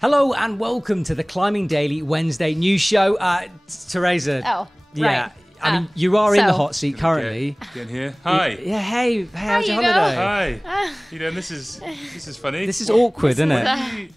Hello and welcome to the Climbing Daily Wednesday news show. Uh, Teresa. Oh, yeah. right. I mean, Ah, you are in the hot seat currently. Get, get in here. Hi. Yeah. Hey. Hey. How's your Hugo. holiday? Hi. You know, this is this is funny. This is awkward, isn't Why it? are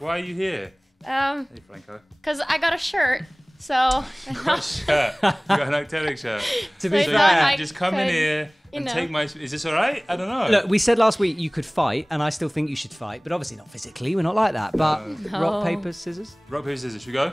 why are you here? Um, Hey, Franco. cause I got a shirt, so Got shirt. You got an Actelic shirt. To be So So fair, I just come in could, here you and know. take my. Is this all right? I don't know. look, we said last week you could fight, and I still think you should fight, but obviously not physically. We're not like that. But rock, No. paper, scissors. Rock paper scissors. Should we go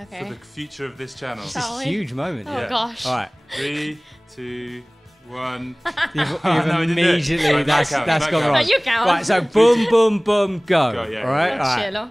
okay. for the future of this channel? So- Shall we? Huge moment. Oh Yeah. gosh. All right. Three, two, one. You've, you've no, we didn't do it. immediately Right, that's that count, that's that gone count. wrong. No, you count. Right. So boom, boom, boom, go. Go, yeah, all right. yeah. All right. Cielo.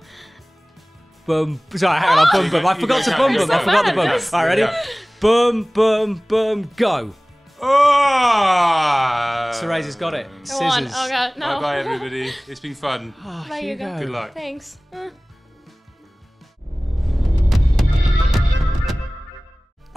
Boom. Sorry, hang on. Boom, boom. I forgot to boom, boom. I forgot the boom. Yes, All right, ready? Boom, boom, boom, go. Oh! Teresa's got it. Go on. Scissors. Oh god, no. Bye bye, everybody. It's been fun. Bye, Hugo. Good luck. Thanks. Uh.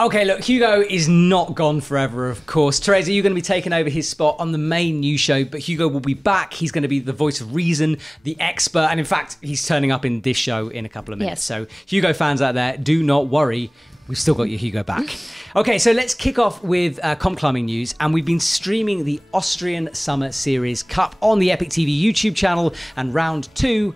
Okay, look, Hugo is not gone forever, of course. Teresa, you're going to be taking over his spot on the main news show, but Hugo will be back. He's going to be the voice of reason, the expert, and in fact, he's turning up in this show in a couple of minutes. Yes. So, Hugo fans out there, do not worry. We've still got your Hugo back. Okay, so let's kick off with uh, comp climbing news. And we've been streaming the Austrian Summer Series Cup on the Epic TV YouTube channel, and round two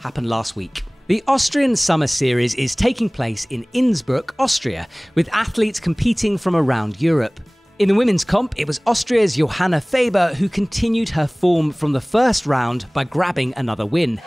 happened last week. The Austrian Summer Series is taking place in Innsbruck, Austria, with athletes competing from around Europe. In the women's comp, it was Austria's Johanna Faber who continued her form from the first round by grabbing another win.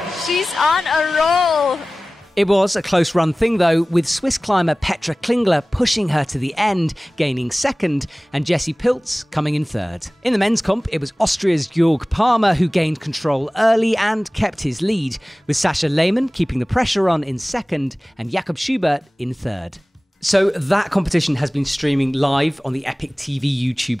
She's on a roll. It was a close run thing though, with Swiss climber Petra Klingler pushing her to the end, gaining second, and Jessie Pilz coming in third. In the men's comp, it was Austria's Georg Parma who gained control early and kept his lead, with Sascha Lehmann keeping the pressure on in second and Jakob Schubert in third. So that competition has been streaming live on the Epic TV YouTube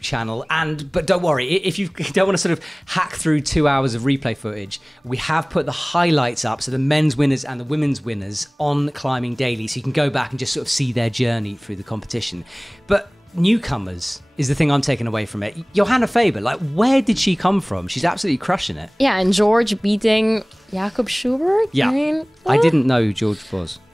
channel, and but don't worry if you don't want to sort of hack through two hours of replay footage, we have put the highlights up, so the men's winners and the women's winners on Climbing Daily, so you can go back and just sort of see their journey through the competition. But newcomers is the thing I'm taking away from it. Johanna Faber, like where did she come from? She's absolutely crushing it. Yeah, and George beating Jakob Schubert. Yeah, I, mean, I didn't know George was,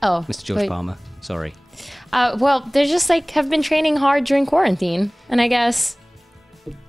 Oh, Mr. George wait. Parma. Sorry. Uh, well, they just like have been training hard during quarantine, and I guess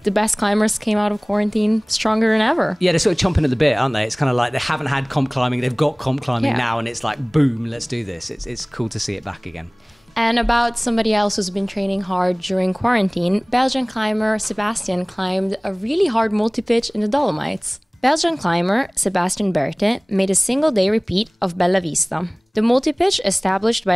the best climbers came out of quarantine stronger than ever. Yeah, they're sort of chomping at the bit, aren't they? It's kind of like they haven't had comp climbing, they've got comp climbing Yeah. now, and it's like, boom, let's do this. It's, it's cool to see it back again. And about somebody else who's been training hard during quarantine, Belgian climber Sebastian climbed a really hard multi pitch in the Dolomites. Belgian climber Sebastian Berthe made a single day repeat of Bella Vista, the multi pitch established by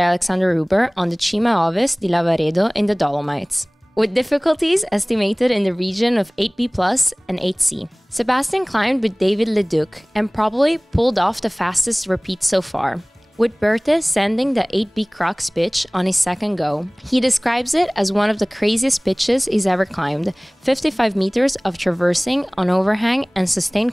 Alexander Huber on the Cima Ovest di Lavaredo in the Dolomites. With difficulties estimated in the region of 8B plus and 8C. Sebastian climbed with David Leduc and probably pulled off the fastest repeat so far, with Berthe sending the 8B Crux pitch on his second go. He describes it as one of the craziest pitches he's ever climbed 55 meters of traversing on overhang and sustained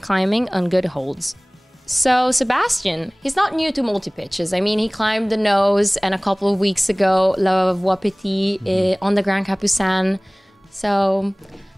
climbing on good holds. So, Sebastian, he's not new to multi pitches. I mean, he climbed the nose and a couple of weeks ago, La Voie Petit eh, on the Grand Capucin. So,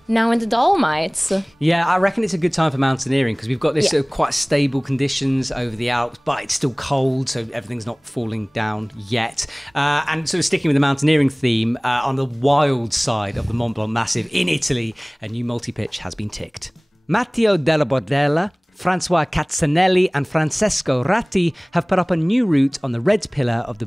now in the Dolomites. Yeah, I reckon it's a good time for mountaineering because we've got this Yeah. sort of quite stable conditions over the Alps, but it's still cold, so everything's not falling down yet. Uh, and sort of sticking with the mountaineering theme, uh, on the wild side of the Mont Blanc Massif in Italy, a new multi pitch has been ticked. Matteo Della Bordella. Francois Cazzanelli and Francesco Ratti have put up a new route on the red pillar of the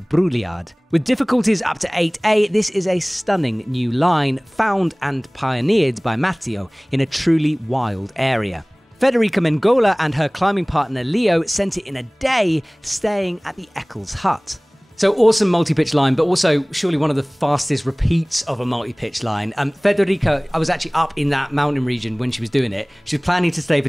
Brouillard. With difficulties up to 8A, this is a stunning new line found and pioneered by Matteo in a truly wild area. Federica Mingolla and her climbing partner Leo sent it in a day, staying at the Eccles Hut. So awesome multi-pitch line, but also surely one of the fastest repeats of a multi-pitch line. Um, Federica, I was actually up in that mountain region when she was doing it. She was planning to stay for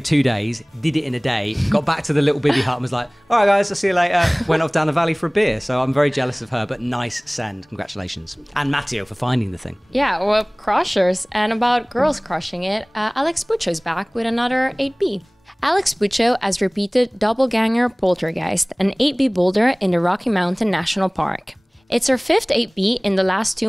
two days, did it in a day, got back to the little bibby hut and was like, all right guys, I'll see you later. Went off down the valley for a beer. So I'm very jealous of her, but nice send. Congratulations. And Matteo for finding the thing. Yeah, well, crushers. And about girls crushing it, uh, Alex Puccio is back with another 8B. Alex Puccio has repeated Doppelganger Poltergeist, an 8B boulder in the Rocky Mountain National Park. It's her fifth 8B in the last two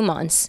months.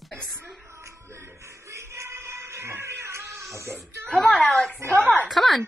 Come on, Alex. Come on. Come on.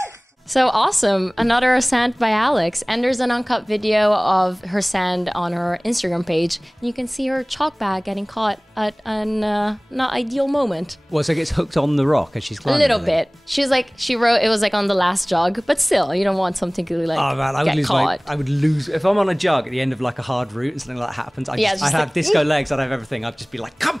So awesome. Another ascent by Alex. And there's an uncut video of her sand on her Instagram page. You can see her chalk bag getting caught at an uh, not ideal moment. Well, so it gets hooked on the rock as she's A little bit. She was like, she wrote it was like on the last jog, but still, you don't want something to like Oh man, I would lose caught. my. I would lose if I'm on a jug at the end of like a hard route and something like that happens. I'd, Yeah, just, just I'd like, have disco legs. I'd have everything. I'd just be like, "Come,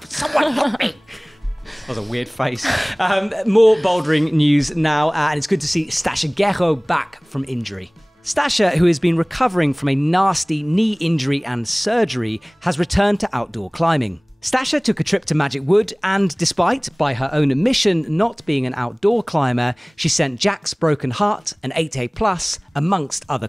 someone help me!" That was a weird face. Um, more bouldering news now, uh, and it's good to see Staša Gejo back from injury. Staša, who has been recovering from a nasty knee injury and surgery, has returned to outdoor climbing. Staša took a trip to Magic Wood, and despite, by her own admission, not being an outdoor climber, she sent Jack's Broken Heart, an 8A Plus, amongst other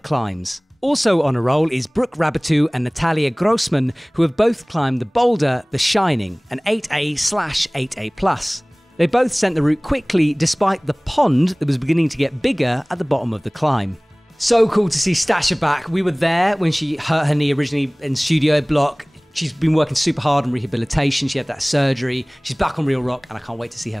climbs. Also on a roll is Brooke Rabatou and Natalia Grossman, who have both climbed the boulder The Shining, an 8A slash 8A plus. They both sent the route quickly despite the pond that was beginning to get bigger at the bottom of the climb. So cool to see Staša back. We were there when she hurt her knee originally in studio block. She's been working super hard on rehabilitation. She had that surgery. She's back on Real Rock, and I can't wait to see her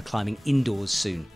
climbing indoors soon.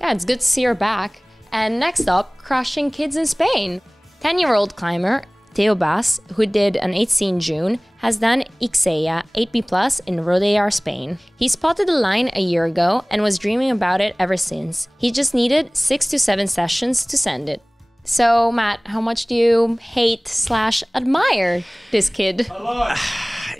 Yeah, it's good to see her back. And next up, crushing kids in Spain. 10 year old climber Theo Bas, who did an 8C in June, has done Ixea 8B Plus in Rodellar, Spain. He spotted the line a year ago and was dreaming about it ever since. He just needed 6 to 7 sessions to send it. So, Matt, how much do you hate slash admire this kid?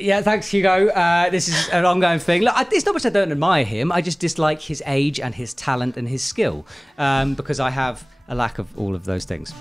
Yeah, thanks, Hugo. Uh, this is an ongoing thing. Look, I, it's not much I don't admire him. I just dislike his age and his talent and his skill um, because I have a lack of all of those things.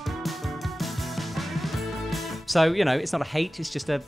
So you know, it's not a hate. It's just a,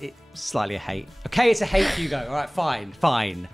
it's slightly a hate. Okay, it's a hate, Hugo. All right, fine, fine.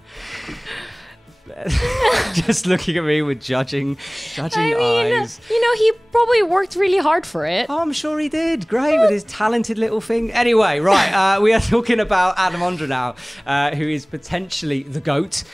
just looking at me with judging, judging I mean, eyes. you know, he probably worked really hard for it. Oh, I'm sure he did. Great with his talented little thing. Anyway, right, uh, we are talking about Adam Ondra now, uh, who is potentially the GOAT.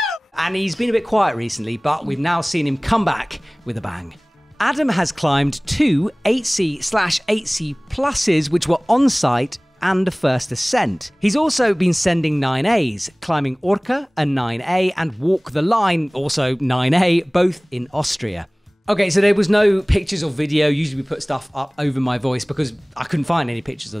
And he's been a bit quiet recently, but we've now seen him come back with a bang. Adam has climbed two 8C slash 8C pluses, which were on site and a first ascent. He's also been sending 9As, climbing Orca, a 9A, and Walk the Line, also 9A, both in Austria. Okay, so there was no pictures or video. Usually we put stuff up over my voice because I couldn't find any pictures or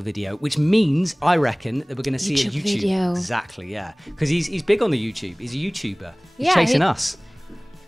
video, which means I reckon that we're going to see a YouTube YouTube. video. Exactly, yeah. Because he's, he's big on the YouTube. He's a YouTuber. He's Yeah, chasing he- us.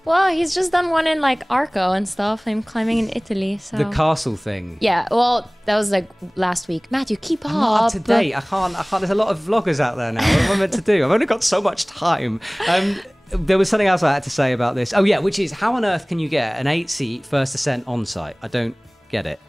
Well, he's just done one in like Arco and stuff. I'm climbing in Italy, so The castle thing. yeah. Well, that was like last week. Matthew, keep I'm not up. up to date. I can't. I can't. There's a lot of vloggers out there now. What am I meant to do? I've only got so much time. Um, there was something else I had to say about this. Oh yeah, which is how on earth can you get an 8C first ascent on site? I don't get it.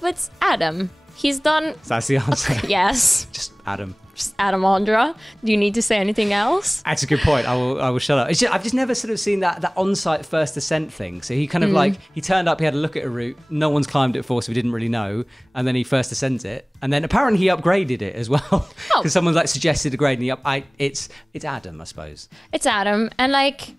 But it's Adam. He's done. So that's the answer. Yes, Just Adam. Just Adam Ondra. Do you need to say anything else? That's a good point. I will. I will shut up. It's just, I've just never sort of seen that that on-site first ascent thing. So he kind of Mm. like he turned up. He had a look at a route. No one's climbed it before, so we didn't really know. And then he first ascends it, and then apparently he upgraded it as well because Oh. someone like suggested a grade. And he up. I. It's it's Adam, I suppose. It's Adam, and like,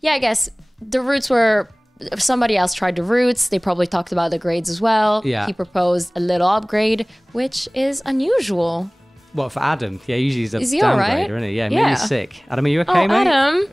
yeah, I guess the routes were. If somebody else tried the roots, they probably talked about the grades as well. Yeah. He proposed a little upgrade, which is unusual. Well, for Adam, yeah, usually he's a Is he downgrader, right? isn't he? Yeah, maybe Yeah. he's sick. Adam, are you Oh, okay, mate? Adam.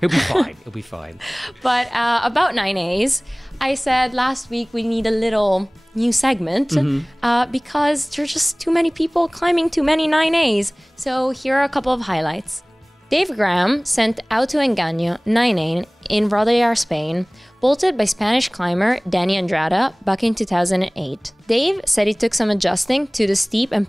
He'll be fine. He'll be fine. But uh, about 9As, I said last week we need a little new segment Mm-hmm. uh, because there's just too many people climbing too many 9As. So here are a couple of highlights. Dave Graham sent Auto Engaño 9A in Rodellar, Spain, bolted by Spanish climber Dani Andrada back in 2008. Dave said it took some adjusting to the steep and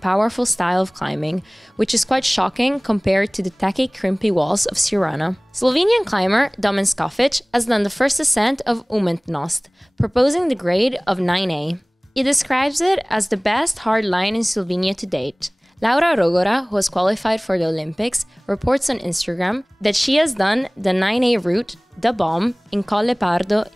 powerful style of climbing, which is quite shocking compared to the tacky, crimpy walls of Siurana. Slovenian climber Domen Skofic has done the first ascent of Umetnost, proposing the grade of 9A. He describes it as the best hard line in Slovenia to date. Laura Rogora, who has qualified for the Olympics, reports on Instagram that she has done the 9A route, the bomb, in Collepardo,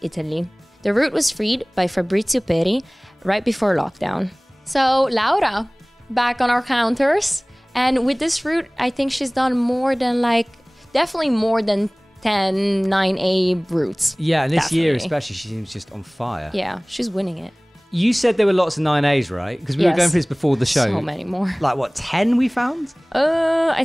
Italy. The route was freed by Fabrizio Peri right before lockdown. So, Laura, back on our counters. And with this route, I think she's done more than like, definitely more than 10 9A routes. Yeah, and this year especially, she seems just on fire. Yeah, she's winning it. You said there were lots of 9As, right? Because we were going through this before the show. So many more. Like, what, 10 we found? Uh, I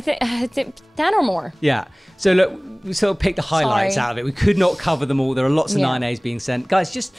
think I think ten or more. Yeah. So look, we sort of picked the highlights Sorry. out of it. We could not cover them all. There are lots of Yeah. 9As being sent. Guys, just,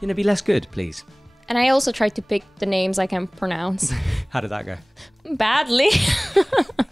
you know, be less good, please. And I also tried to pick the names I can pronounce How did that go? badly.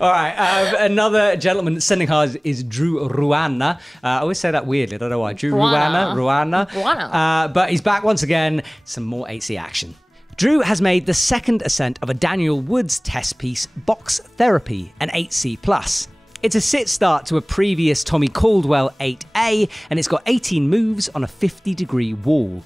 All right. Um, another gentleman sending ours is Drew Ruana. Uh, I always say that weirdly. I don't know why. Drew Ruana. Ruana. Ruana. Ruana. Uh, but he's back once again. Some more 8C action. Drew has made the second ascent of a Daniel Woods test piece, Box Therapy, an 8C plus. It's a sit start to a previous Tommy Caldwell 8A, and it's got 18 moves on a 50 degree wall.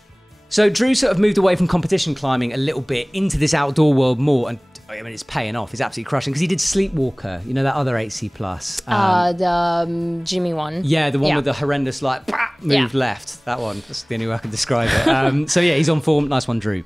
So Drew sort of moved away from competition climbing a little bit into this outdoor world more, and I mean it's paying off. He's absolutely crushing because he did Sleepwalker, you know that other 8C plus. Um, uh, the um, Jimmy one. yeah, the one yeah. with the horrendous like bah, move Yeah. left. That one. That's the only way I can describe it. Um, so yeah, he's on form. Nice one, Drew.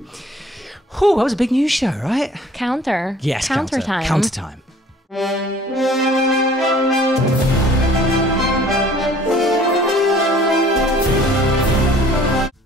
Oh, that was a big news show, right? counter. Yes, counter, time. Counter time.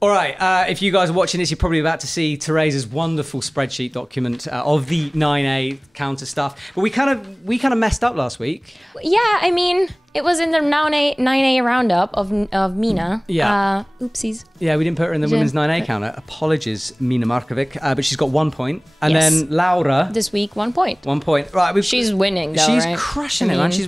All right, uh, if you guys are watching this, you're probably about to see Teresa's wonderful spreadsheet document uh, of the 9A counter stuff. But we kind of we kind of messed up last week. Yeah, I mean, it was in the 9A, 9A roundup of of Mina. Yeah. Uh, oopsies. Yeah, we didn't put her in the Yeah. women's 9A counter. Apologies, Mina Markovic, uh, but she's got one point. And Yes. then Laura, This week, one point. one point. Right, we've, She's winning, though, She's right? crushing I it, man. She's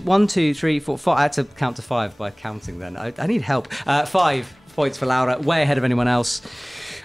one, two, three, four, five. I had to count to five by counting. Then I, I need help. Uh, five points for Laura, way ahead of anyone else.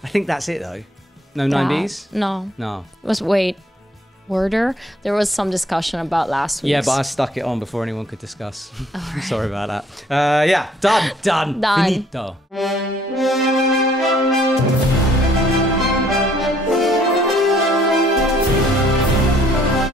I think that's it though. No nine Bs. No. No. It was wait. Worder. There was some discussion about last week. Yeah, but I stuck it on before anyone could discuss. Sorry about that. Uh, yeah, done, done, Done. finito.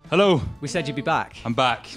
Hello, We said you'd be back. I'm back.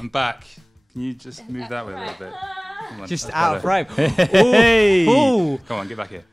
I'm back. Can you just move that way a little bit? Come on, Just out of frame. Hey! Ooh. Come on, get back here.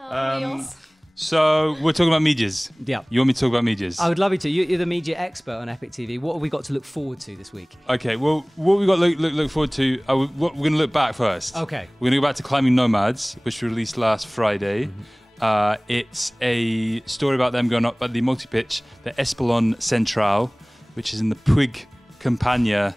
Um, Um, So we're talking about medias. Yeah. You want me to talk about medias? I would love you to. You- You're the media expert on Epic TV. What have we got to look forward to this week? Okay, well, what we got to look, look, look forward to, uh, we- what, we're going to look back first. Okay. We're going to go back to Climbing Nomads, which released last Friday. Mm-hmm. Uh, it's a story about them going up at the multi pitch, the Espelon Central, which is in the Puig Campana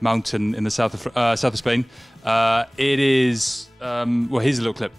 mountain in the south of, uh, south of Spain. Uh, it is, um, well, here's a little clip.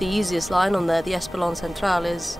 the easiest line on there, the Espelon Central, is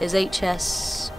is HS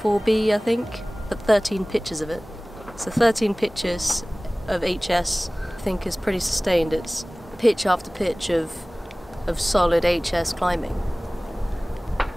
4B, I think, but 13 pictures of it. So 13 pictures of HS, I think, is pretty sustained. It's pitch after pitch of of solid HS climbing.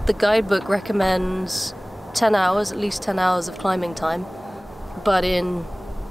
The guidebook recommends 10 hours, at least 10 hours of climbing time, but in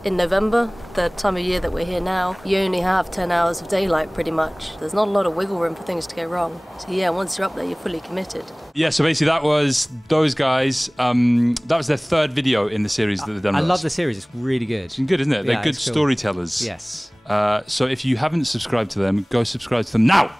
in November, the time of year that we're here now, you only have 10 hours of daylight pretty much. There's not a lot of wiggle room for things to go wrong. So, yeah, once you're up there, you're fully committed. Yeah, so basically that was those guys. Um, that was their third video in the series that they've done. I love us. the series. It's really good. It's good, isn't it? They're Yeah, good cool. storytellers. Yes. Uh, so if you haven't subscribed to them, go subscribe to them now.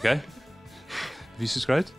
Okay. Have you subscribed?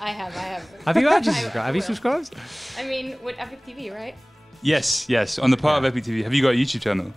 I have. I have. Have you actually subscribed? I Have you subscribed? I mean, with Epic TV, right? Yes, yes. On the part of Epic TV. Have you got a YouTube channel?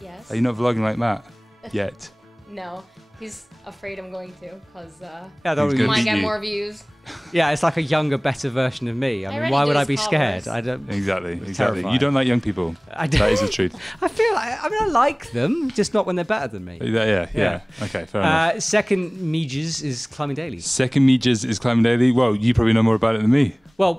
Yes. Are you not vlogging like Matt yet? No, he's afraid I'm going to, cause uh, Yeah, that He's would good. be- might get you. more views. yeah, it's like a younger, better version of me. I I mean, why would I his be scared? I don't. Exactly, exactly. terrifying. You don't like young people. I do. That is the truth. I feel. Like, I mean, I like them, just not when they're better than me. Yeah, yeah, yeah. Okay, fair enough. Uh, second, Meges is climbing daily. Second Mejas is climbing daily. Well, you probably know more about it than me. Well,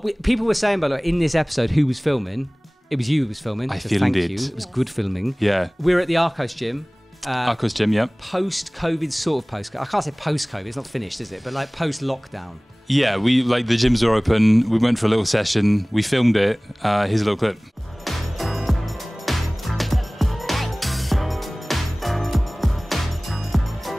we, people were saying, by the way, in this episode, who was filming? It was you who was filming. I so filmed thank it. you. It was good filming. Yeah. We're at the Arcos gym. Uh, Arcos Gym, yeah. Post-COVID, sort of post. I can't say post-COVID. It's not finished, is it? But like post-lockdown. Yeah, we like the gyms are open. We went for a little session. We filmed it. Uh, here's a little clip.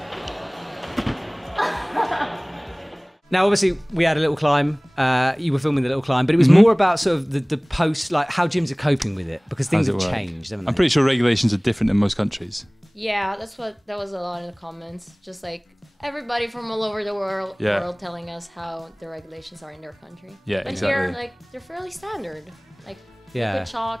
Now, obviously, we had a little climb. Uh, you were filming the little climb, but it was mm -hmm. more about sort of the, the, post, like how gyms are coping with it because things it have work? changed. I'm pretty sure regulations are different in most countries. Yeah, that's what that was a lot of the comments. Just like everybody from all over the world, yeah. world telling us how the regulations are in their country. Yeah, but exactly. here, like they're fairly standard. Like yeah, chalk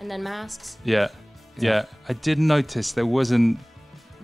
and then masks. Yeah yeah. I did notice there wasn't.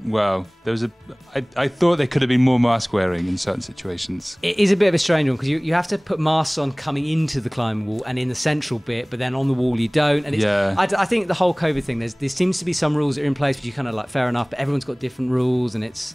Well, there was a. I, I thought there could have been more mask wearing in certain situations. It is a bit of a strange one because you, you have to put masks on coming into the climbing wall and in the central bit, but then on the wall you don't. And it's, Yeah. I, I think the whole COVID thing, there's, there seems to be some rules that are in place, which you kind of like, fair enough, but everyone's got different rules and it's.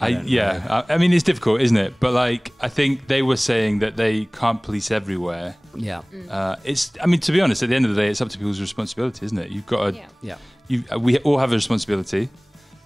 I, don't yeah, I, I mean it's difficult, isn't it? But like, I think they were saying that they can't police everywhere. Yeah. Uh, it's. I mean, to be honest, at the end of the day, it's up to people's responsibility, isn't it? You've got to. Yeah. Yeah. You, uh, we all have a responsibility.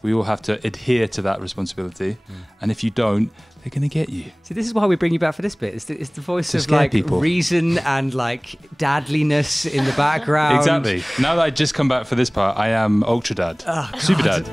We all have to adhere to that responsibility, Mm. and if you don't, they're going to get you. See, this is why we bring you back for this bit. It's the, it's the voice To of like people. reason and like dadliness in the background. Exactly. Now that I just come back for this part, I am ultra dad, Oh, super dad,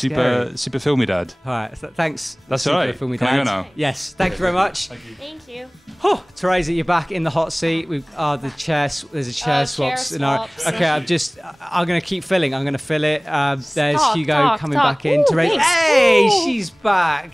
super Scary. super filmy dad. All right. So thanks. That's Super all right. Filmy Can I go Dad. now? Yes. Thank you very much. Thank you. Thank you. Oh, Teresa, you're back in the hot seat. We've uh, the chair. s- There's a chair Uh, chair swaps. in our- swaps. okay, I'm just. I'm gonna keep filling. I'm gonna fill it. Uh, there's Talk, Hugo talk, coming talk. back in. Ooh, Teresa. thanks. Hey, Ooh. she's back.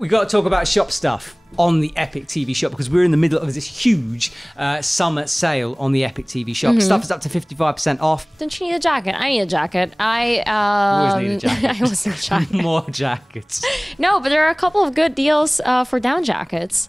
We got to talk about shop stuff on the Epic TV shop because we're in the middle of this huge uh, summer sale on the Epic TV shop. Mm-hmm. Stuff is up to 55% off. Don't you need a jacket? I need a jacket. I um, always need a jacket. I always need a jacket. More jackets. No, but there are a couple of good deals uh, for down jackets.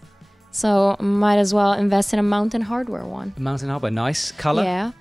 So might as well invest in a Mountain Hardwear one. Mountain Hardwear, nice color. Yeah.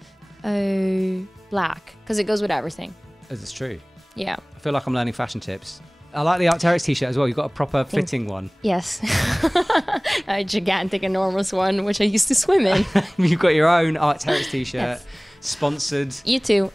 Uh, black, because it goes with everything. This is true. Yeah. I feel like I'm learning fashion tips. I like the Arc'teryx t-shirt as well. You've got a proper fitting one. Yes. a gigantic, enormous one, which I used to swim in. You've got your own Arc'teryx t-shirt, Yes. sponsored. you too.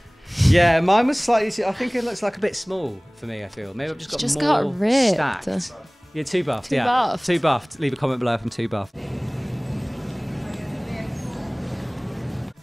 Yeah, mine was slightly. I think it looks like a bit small for me. I feel maybe I've just got Just more got ripped. stacked. You're too buffed. Too yeah, buffed. too buffed. Leave a comment below if I'm too buffed.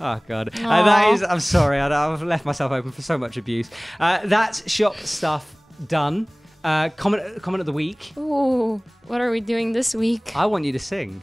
Oh god, uh, that is. I'm sorry, I, I've left myself open for so much abuse. Uh, that's shop stuff done. Uh, comment comment of the week. Ooh, what are we doing this week? I want you to sing.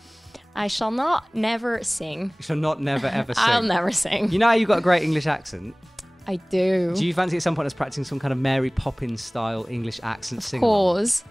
I shall not never sing. You shall not never ever sing. I'll never sing. You know how you've got a great English accent. I do. Do you fancy at some point us practicing some kind of Mary Poppins style English accent of sing? course.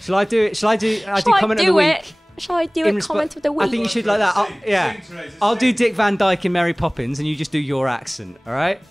Shall I do it? Shall I do? I do Shall I comment do of the it? week. Shall I do in a respo- comment of the week? I think you should like that. I'll, yeah, I'll do. Dick Van Dyke in Mary Poppins, and you just do your accent. All right?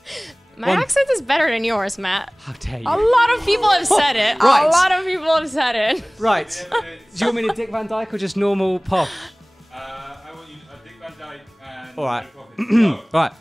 My One- accent is better than yours, Matt. How dare you? A lot of people have said it. Right. A lot of people have said it. Right. do you want me to Dick Van Dyke or just normal pop? Uh, I want you, uh, Dick Van Dyke and All right. Mary Poppins.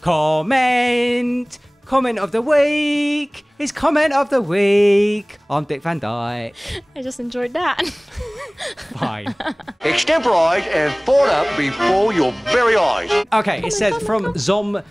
Comment. Comment of the week. It's comment of the week. I'm Dick Van Dyke. I just enjoyed that. Fine. extemporized and thought up before your very eyes. Okay, it says from Zom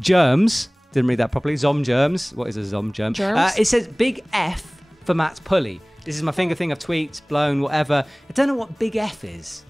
Germs. Didn't read that properly. Zom Germs. What is a Zom Germ? Germs? Uh, it says big F for Matt's pulley. This is my finger thing. I've tweaked, blown, whatever. I don't know what big F is.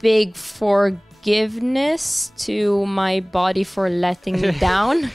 Big forgiveness to my body for letting me down.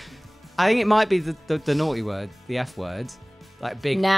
I think it might be the, the, the naughty word, the F word. Like big. Nah.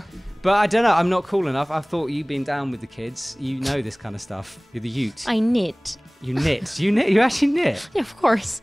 Ah. But I don't know. I'm not cool enough. I thought you've been down with the kids. You know this kind of stuff. You're the Ute. I knit. You knit. You knit. You actually knit. Yeah, of course.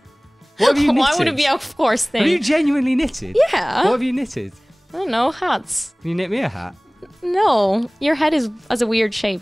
What have you knitted? Why would it be a of course Have you genuinely knitted? Yeah. What have you knitted? I don't know, hats. Can you knit me a hat? No, your head is as a weird shape.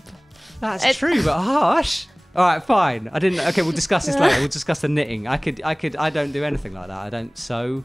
That's It- true, but harsh. All right, fine. I didn't. Okay, we'll discuss this later. We'll discuss the knitting. I could. I could. I don't do anything like that. I don't sew.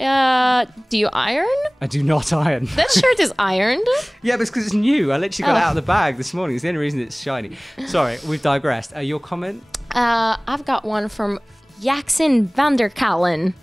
Uh, do you iron? I do not iron. That shirt is ironed. yeah, but it's because it's new. I literally got it Oh. out of the bag this morning. It's the only reason it's shiny. Sorry, we've digressed. Uh, your comment? Uh, I've got one from Jackson Vanderkallen.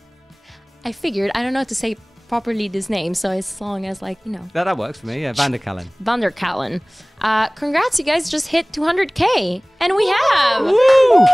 I figured I don't know how to say properly this name, so as long as like you know That, that works for me. Yeah, Vanderkallen. Vanderkallen. Uh, congrats, you guys just hit 200k, and we have Woo!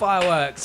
Fireworks.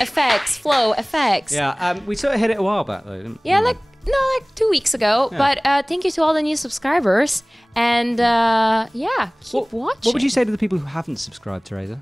effects, flow effects. yeah, um, we sort of hit it a while back though. Didn't Yeah, we? Yeah, like no, like two weeks ago. Yeah. But uh, thank you to all the new subscribers, and uh, yeah, keep What, watching. what would you say to the people who haven't subscribed, Teresa?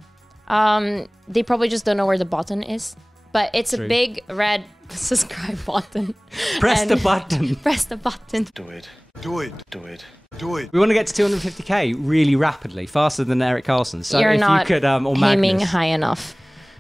Um, they probably just don't know where the button is. but it's True. a big red subscribe button. Press the button. Press the button. Do it. Do it. Do it. Do it. We want to get to 250k really rapidly, faster than Eric Karlsson. So You're if not you could, um, or aiming Magnus, high enough.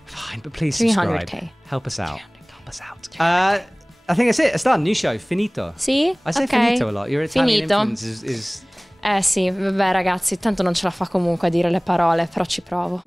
fine, but please subscribe. 300K. Help us out. Help us out. Uh, I think that's it. It's done. New show. Finito. Sì? I say Ok. finito a lot. Your Italian Finito. influence is, is Eh sì, vabbè ragazzi, tanto non ce la fa comunque a dire le parole, però ci provo.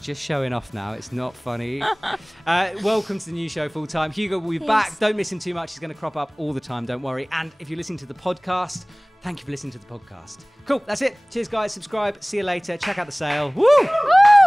just showing off now. It's not funny. uh, welcome to the new show full time. Hugo will be back. Don't miss him too much. He's going to crop up all the time. Don't worry. And if you're listening to the podcast, thank you for listening to the podcast. Cool. That's it. Cheers, guys. Subscribe. See you later. Check out the sale. Woo!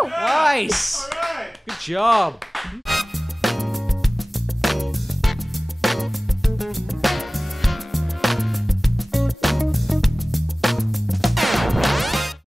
Nice. Good job.